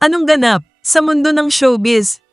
Anong ganap sa mundo ng showbiz?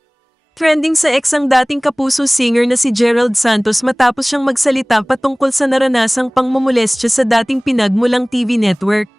Trending sa ex ang dating kapuso singer na si Gerald Santos matapos siyang magsalita patungkol sa naranasang pangmumulestya sa dating pinagmulang TV network.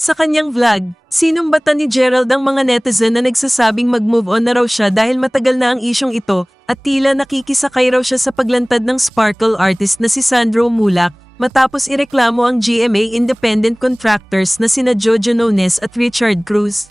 Sa kanyang vlog, sinumbatan ni Gerald ang mga netizen na nagsasabing mag-move on na raw siya dahil matagal na ang isyong ito at tila nakikisakay raw siya sa paglantad ng sparkle artist na si Sandro Mulak matapos ireklamo ang GMA independent contractors na sina Jojo Nones at Richard Cruz.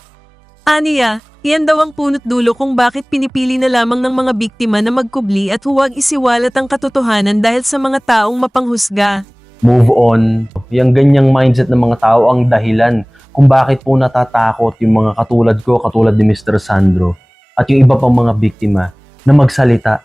Aniya, iyan daw ang punot dulo kung bakit pinipili na lamang ng mga biktima na magkubli at huwag isiwalat ang katotohanan dahil sa mga taong mapanghusga. move on. Yung ganyang mindset ng mga tao ang dahilan kung bakit po natatakot yung mga katulad ko, katulad ni Mr. Sandro, at yung iba pang mga biktima na magsalita.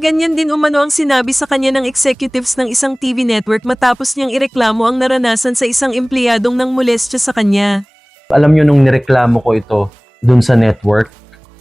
Ganyan din umano ang sinabi sa kanya ng executives ng isang TV network matapos niyang ireklamo ang naranasan sa isang empleyadong nang molestya sa kanya. Alam nyo nung nireklamo ko ito dun sa network,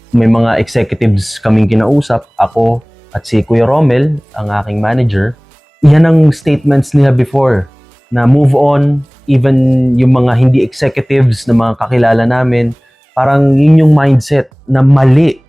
may mga executives kaming kinausap, ako at si Kuya Romel, ang aking manager. Yan ang statements nila before na move on, even yung mga hindi executives na mga kakilala namin, parang yun yung mindset na mali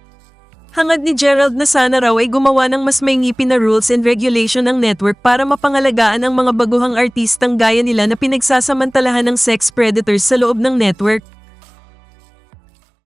Hangad ni Gerald na sana raw ay gumawa ng mas may ngipin na rules and regulation ng network para mapangalagaan ang mga baguhang artistang gaya nila na pinagsasamantalahan ng sex predators sa loob ng network.